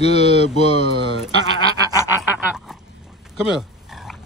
Good boy. Ah, ah, ah, ah, ah, ah. Come here.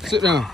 Sit down.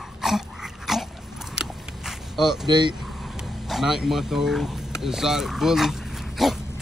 Update. Nine month old exotic bully.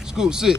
Scoop, sit.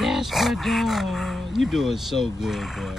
That's my dog. You doing so good, boy.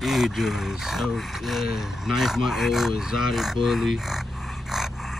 You doing so good. Ninth month old exotic bully.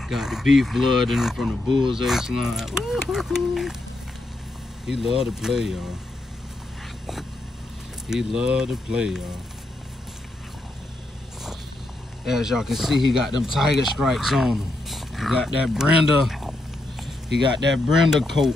Got the beef blood in him from the bull's bullseye slide. He love to play, y'all. He love to play, y'all. As y'all can see, he got them tiger stripes on him. He got that brindle. He got that brindle coat.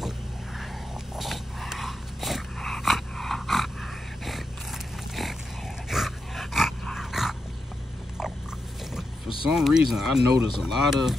For some reason, I notice a lot of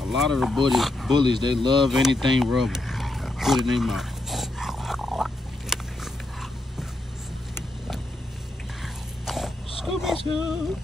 a lot of the bullies, bullies they love anything rubber. Put it in their mouth. Scooby Scoop.